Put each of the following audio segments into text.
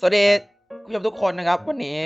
สวัสดีคุณผู้ชมทุกคนนะครับ วันนี้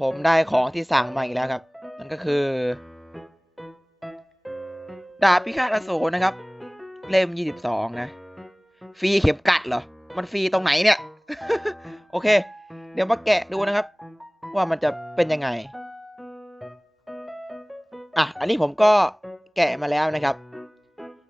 ผมได้ของที่สั่งมาอีกแล้วครับ นั่นก็คือ ดาบพิฆาตอสูรนะครับ เล่ม22นะ ฟรีเข็มกัดเหรอ มันฟรีตรงไหนเนี่ย โอเค เดี๋ยวมาแกะดูนะครับ ว่ามันจะเป็นยังไง อะ อันนี้ผมก็แกะมาแล้วนะครับ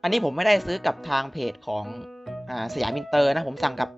อันนี้ผมไม่ได้ซื้อกับทางเพจของอ่าสยามอินเตอร์นะ ผมสั่งกับ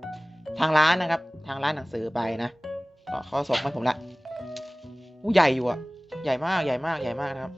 ทางร้านนะครับ ทางร้านหนังสือไปนะก็เขาส่งมาผมละอู้ใหญ่อยู่อะใหญ่มากใหญ่มากใหญ่มากนะครับ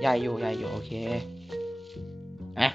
ใหญ่อยู่ใหญ่อยู่โอเคอะ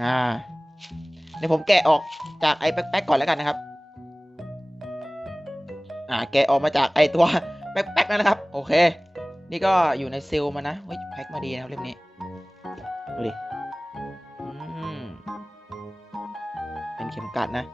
อ่าเดี๋ยวผมแกะออกจากไอ้แป๊กๆก่อนแล้วกันนะครับ อ่า แกะออกมาจากไอ้ตัวแป๊กๆนั่นนะครับ โอเค นี่ก็อยู่ในซิลมานะเฮ้ยแพ็คมาดีนะครับเล่มนี้ดูดิ เป็นเข็มกัดนะ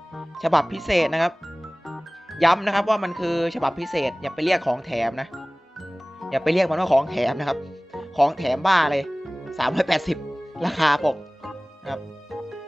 ฉบับพิเศษนะครับ ย้ำนะครับว่ามันคือฉบับพิเศษ อย่าไปเรียกของแถมนะ อย่าไปเรียกมันว่าของแถมนะครับ ของแถมบ้าเลยสามร้อยแปดสิบราคาปกนะครับ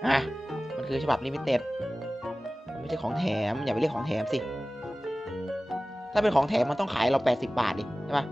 อะมันคือฉบับลิมิเต็ดมันไม่ใช่ของแถม อย่าไปเรียกของแถมสิ ถ้าเป็นของแถมมันต้องขายเราแปดสิบาทดิใช่ปะ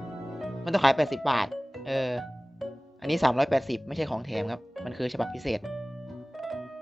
มันต้องขาย80บาท เออ อันนี้380ไม่ใช่ของแถมครับ มันคือฉบับพิเศษ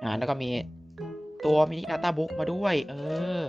อ่า แล้วก็มี ตัวมินิดาต้าบุ๊กมาด้วย เออ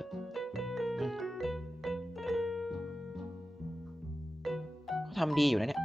เขาทำดีอยู่นะเนี่ย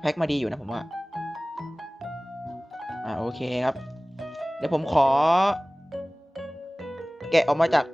แพ็คมาดีอยู่นะผมว่า อ่าโอเคครับ เดี๋ยวผมขอ แกะออกมาจาก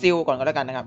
ซิลก่อนก็แล้วกันนะครับ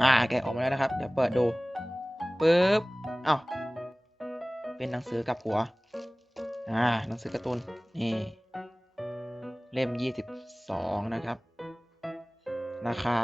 อ่า แกะออกมาแล้วนะครับ เดี๋ยวเปิดดูปึ๊บเอ้าเป็นหนังสือกับหัว อ่า หนังสือการ์ตูน นี่ เล่ม 22 นะครับ ราคา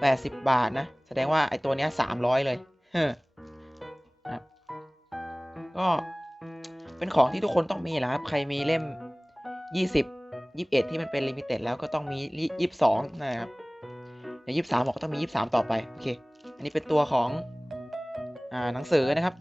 80 บาทนะ แสดงว่าไอตัวเนี้ย300 เลยเฮ้อครับก็เป็นของที่ทุกคนต้องมีแหละครับ ใครมีเล่ม 20 21 ที่มันเป็นลิมิเต็ดแล้วก็ต้องมี 22 นะครับเดี๋ยวยี่สามบอกก็ต้องมียี่สามต่อไป โอเค อันนี้เป็นตัวของอ่าหนังสือนะครับ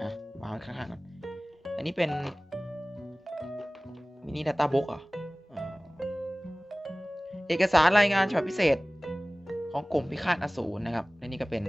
อะวางข้างๆก่อนอันนี้เป็นมินิดัตต้าบุ๊กออ๋อ เอกสารรายงานฉบับพิเศษของกลุ่มพิฆาตอสูรนะครับและนี่ก็เป็น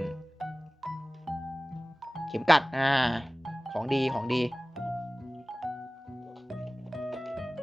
เข็มกัดอ่าของดีของดี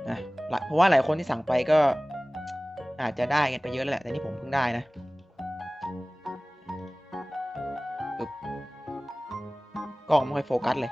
นะเพราะว่าหลายคนที่สั่งไปก็อาจจะได้กันไปเยอะแล้วแหละ แต่นี่ผมเพิ่งได้นะกล้องไม่ค่อยโฟกัสเลย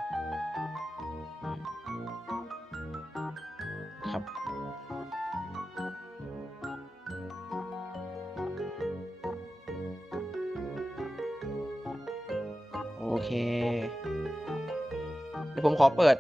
เดี๋ยวผมขอเปิด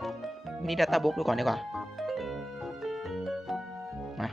มินิดัตต้าบุ๊กดูก่อนดีกว่า มา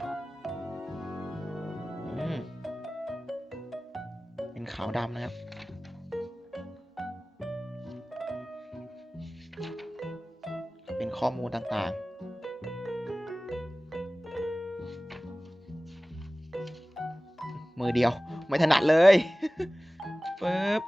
อืมเป็นขาวดำนะครับ เป็นข้อมูลต่างๆมือเดียว ไม่ถนัดเลยปึ๊บ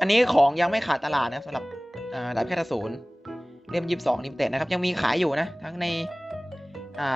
อันนี้ของยังไม่ขาดตลาดนะสำหรับดาบแพทศูนย์เล่มยี่สิบสองนิมเต็ดนะครับ ยังมีขายอยู่นะ ทั้งใน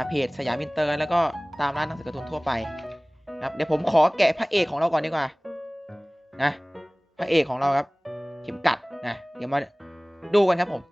เพจสยามอินเตอร์ แล้วก็ตามร้านหนังสือการ์ตูนทั่วไปครับเดี๋ยวผมขอแกะพระเอกของเราก่อนดีกว่านะพระเอกของเราครับ เข็มกัดนะเดี๋ยวมาดูกันครับผม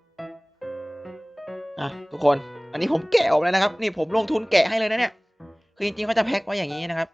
อะทุกคนอันนี้ผมแกะออกแล้วนะครับ นี่ผมลงทุนแกะให้เลยนะเนี่ยคือจริงๆเขาจะแพ็คไว้อย่างนี้นะครับ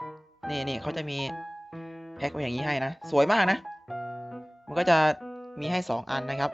นี่นี่เขาจะมีแพ็คไว้อย่างนี้ให้นะ สวยมากนะ มันก็จะมีให้สองอันนะครับ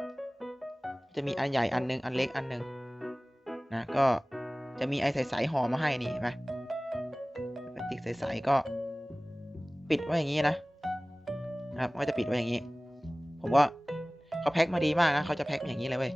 จะมีอันใหญ่อันหนึง อันเล็กอันหนึงนะก็จะมีไอใสๆห่อมาให้นี่เห็นไหมพลาสติกใสๆก็ปิดไว้อย่างนี้นะนะครับก็จะปิดไว้อย่างนี้ ผมว่าเขาแพ็คมาดีมากนะเขาจะแพ็คอย่างนี้เลยเว้ย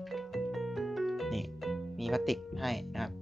นี่มีพลาสติกให้นะครับ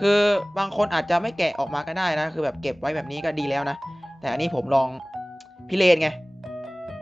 คือบางคนอาจจะไม่แกะออกมาก็ได้นะ คือแบบเก็บไว้แบบนี้ก็ดีแล้วนะ แต่อันนี้ผมลองพิเรนไง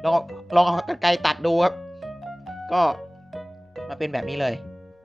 ลองลองเอากรรไกรตัดดูครับ ก็มาเป็นแบบนี้เลย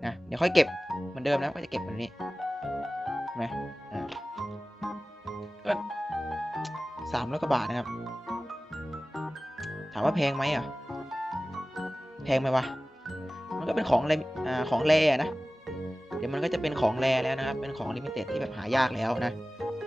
นะเดี๋ยวค่อยเก็บเหมือนเดิมนะก็จะเก็บแบบนี้ไหมอ่าก็สามร้อยกว่าบาทนะครับ ถามว่าแพงไหมอะ แพงไหมวะ มันก็เป็นของอะไรอ่าของแรนะ เดี๋ยวมันก็จะเป็นของแรแล้วนะครับ เป็นของลิมิเต็ดที่แบบหายากแล้วนะ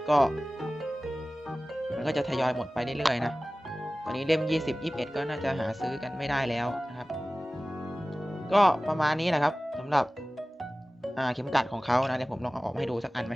ก็ มันก็จะทยอยหมดไปเรื่อยๆนะ ตอนนี้เล่ม 20 21 ก็น่าจะหาซื้อกันไม่ได้แล้วนะครับ ก็ประมาณนี้แหละครับสำหรับอาเข็มกัดของเขานะเดี๋ยวผมลองเอาออกมาให้ดูสักอันไหม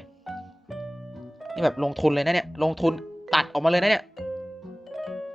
นี่แบบลงทุนเลยนะเนี่ยลงทุนตัดออกมาเลยนะเนี่ย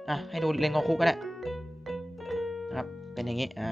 อะให้ดูเลนงอคุกก็ได้นะครับเป็นอย่างนี้อ่า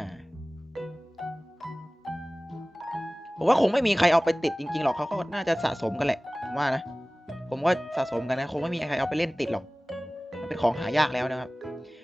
ผมว่าคงไม่มีใครเอาไปติดจริงๆหรอกเขาก็น่าจะสะสมกันแหละผมว่านะ ผมก็สะสมกันนะคงไม่มีใครเอาไปเล่นติดหรอก เป็นของหายากแล้วนะครับ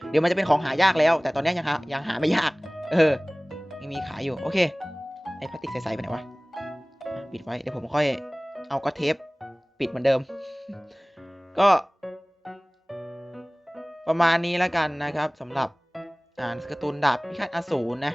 เดี๋ยวมันจะเป็นของหายากแล้ว แต่ตอนนี้ยังหายังหาไม่ยาก เออ ยังมีขายอยู่ โอเค ไอ้พลาสติกใสๆไปไหนวะ ปิดไว้ เดี๋ยวผมค่อยเอาก็อตเทปปิดเหมือนเดิม ก็ ประมาณนี้แล้วกันนะครับสำหรับอ่านการ์ตูนดาบพิฆาตอสูรนะ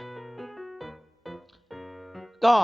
ก็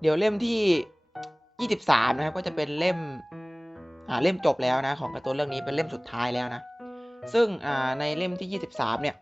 เดี๋ยวเล่มที่ 23 นะครับ ก็จะเป็นเล่ม อ่า เล่มจบแล้วนะ ของการ์ตูนเรื่องนี้เป็นเล่มสุดท้ายแล้วนะ ซึ่งในเล่มที่ 23 เนี่ย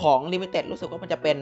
ของลิมิเต็ดรู้สึกว่ามันจะเป็น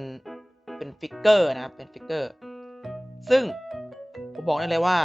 เป็นฟิกเกอร์นะครับ เป็นฟิกเกอร์ ซึ่งผมบอกได้เลยว่า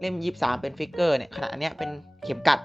เล่ม 23 เป็นฟิกเกอร์เนี่ยขนาดเนี้ยเป็นเข็มกัด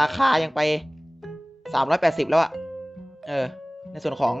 ราคายังไป 380 แล้วอะเออ ในส่วนของ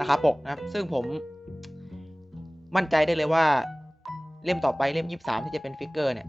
ราคาปกนะครับ ซึ่งผมมั่นใจได้เลยว่าเล่มต่อไปเล่ม 23 ที่จะเป็นฟิกเกอร์เนี่ย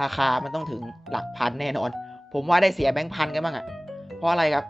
ราคามันต้องถึงหลักพันแน่นอน ผมว่าได้เสียแบงค์พันกันบ้างอะเพราะอะไรครับ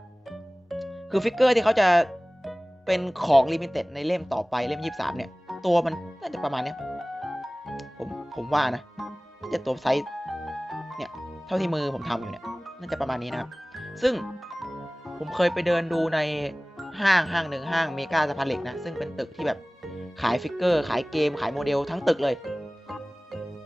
คือฟิกเกอร์ที่เขาจะเป็นของลิมิเต็ดในเล่มต่อไปเล่ม23เนี่ย ตัวมันน่าจะประมาณเนี้ยผมผมว่านะน่าจะตัวไซส์เนี่ย เท่าที่มือผมทำอยู่เนี่ย น่าจะประมาณนี้นะครับ ซึ่งผมเคยไปเดินดูในห้างห้างหนึ่งห้างเมกาสะพานเหล็กนะ ซึ่งเป็นตึกที่แบบขายฟิกเกอร์ ขายเกมขายโมเดลทั้งตึกเลย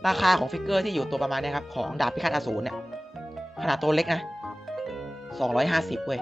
ราคาของฟิกเกอร์ที่อยู่ตัวประมาณนี้ครับ ของดาบพิฆาตอสูรเนี่ย ขนาดตัวเล็กนะ 250 เว้ย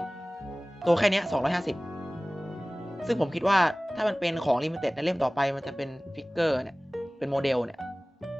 ตัวแค่นี้สองร้อย250ซึ่งผมคิดว่าถ้ามันเป็นของลิมิเต็ดในเล่มต่อไปมันจะเป็นฟิกเกอร์เนี่ย เป็นโมเดลเนี่ย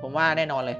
ผมว่าแน่นอนเลย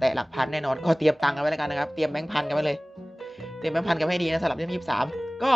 แต่หลักพันแน่นอนก็เตรียมตังค์กันไว้แล้วกันนะครับ เตรียมแบงค์พันกันไว้เลย เตรียมแบงค์พันกันให้ดีนะสำหรับเล่ม23ก็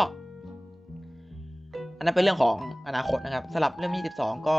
อันนั้นเป็นเรื่องของอนาคตนะครับสำหรับเล่ม22ก็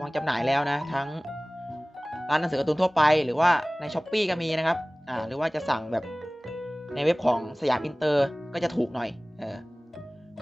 วางจำหน่ายแล้วนะ ทั้งร้านหนังสือการ์ตูนทั่วไป หรือว่าในช้อปปีก็มีนะครับ อ่า หรือว่าจะสั่งแบบในเว็บของสยามอินเตอร์ก็จะถูกหน่อย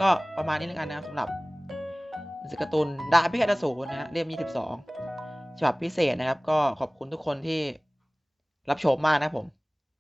ก็ประมาณนี้แล้วกันนะครับสำหรับหนังสือการ์ตูนดาบพิฆาตอสูรนะฮะเล่ม 22 ฉบับพิเศษนะครับ ก็ขอบคุณทุกคนที่รับชมมากนะผม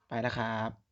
ไปแล้วครับ